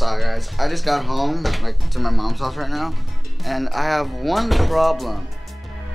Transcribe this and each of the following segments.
guys. I just got home, like to my mom's house right now, and I have one problem.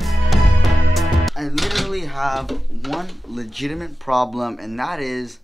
I literally have one legitimate problem, and that is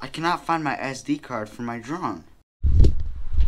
I cannot find my SD card for my drone.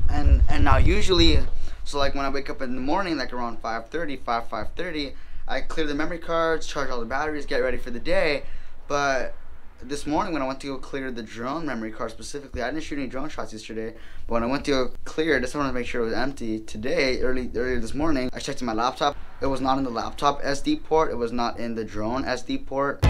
And and now usually, so like when I wake up in the morning, like around 5:30, 5 5:30, I clear the memory cards, charge all the batteries, get ready for the day. But this morning when I went to go clear the drone memory card specifically, I didn't shoot any drone shots yesterday. But when I went to go clear, I just wanted to make sure it was empty. Today, early earlier this morning, I checked in my laptop. It was not in the laptop SD port. It was not in the drone SD port.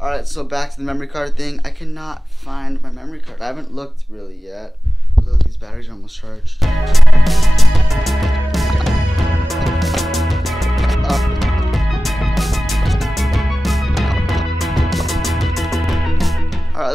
Alright, so back to the memory card thing. I cannot find my memory card. I haven't looked really yet. Look, these batteries are almost charged.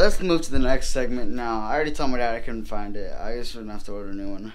Let's move to the next segment now. I already told my dad I couldn't find it. I just wouldn't have to order a new one.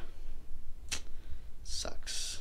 Sucks.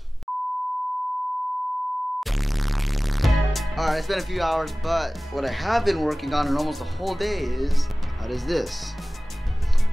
Alright, it's been a few hours, but what I have been working on in almost the whole day is, what is this?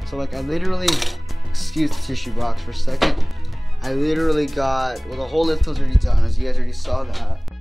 So like I literally, excuse the tissue box for a second. I literally got, well the whole lift was already done, as you guys already saw that.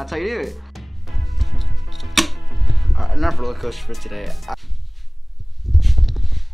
That's how you do it. Alright, enough roller coaster for today. I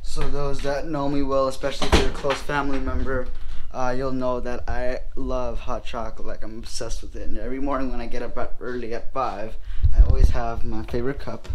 so those that know me well, especially if you're a close family member, uh, you'll know that I love hot chocolate. Like I'm obsessed with it. And every morning when I get up at early at five, I always have my favorite cup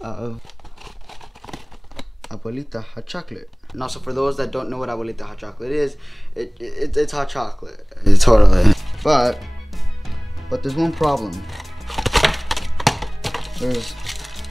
of Abuelita hot chocolate. And also for those that don't know what Abuelita hot chocolate is, it, it it's hot chocolate. It's totally. But but there's one problem. There's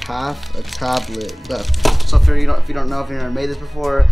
half a tablet left. So if you don't if you don't know if you've never made this before,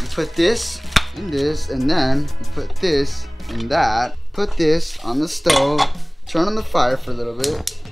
you put this in this and then you put this in that. Put this on the stove, turn on the fire for a little bit,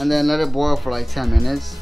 and then let it boil for like 10 minutes.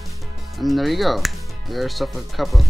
And there you go. There's yourself a cup of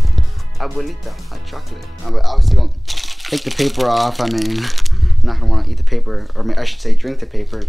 abuelita hot chocolate. But obviously don't take the paper off. I mean, I'm not gonna want to eat the paper, or I should say drink the paper.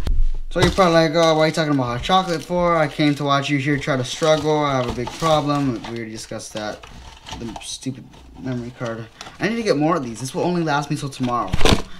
So you're probably like, oh, why are you talking about hot chocolate for? I came to watch you here try to struggle. I have a big problem. We already discussed that. The stupid memory card. I need to get more of these. This will only last me till tomorrow.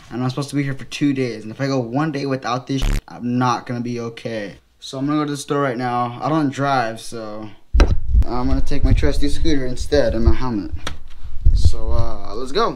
And I'm supposed to be here for two days. And if I go one day without this, I'm not going to be okay. So I'm going to go to the store right now. I don't drive, so I'm going to take my trusty scooter instead and my helmet. So uh, let's go.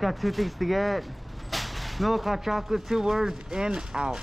Got two things to get. Milk hot chocolate, two words, in, out.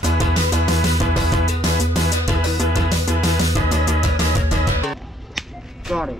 Got it.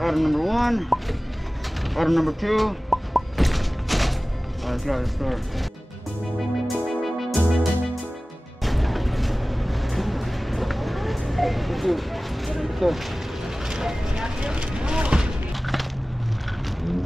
Item number one. Item number two. Alright, let's go to the store. Let's go. Let's go.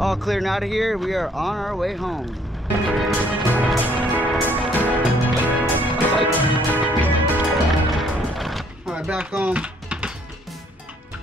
All clear and out of here. We are on our way home. All right, back home.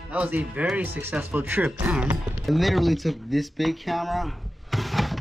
That was a very successful trip, I literally took this big camera.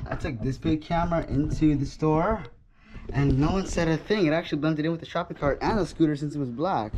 I took this big camera into the store, and no one said a thing. It actually blended in with the shopping cart and the scooter since it was black.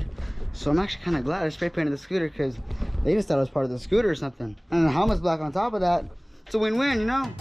So I'm actually kind of glad I spray painted the scooter because they just thought it was part of the scooter or something. And the helmet's black on top of that. It's a win-win, you know?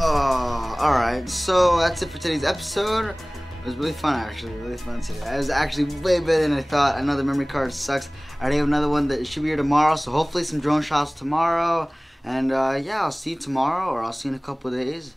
Oh, alright. So that's it for today's episode. It was really fun, actually. Really fun today. It was actually way better than I thought. Another memory card sucks. I already have another one that should be here tomorrow. So hopefully some drone shots tomorrow. And uh, yeah, I'll see you tomorrow or I'll see you in a couple days.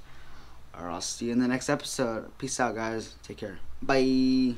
Or I'll see you in the next episode. Peace out, guys. Take care. Bye.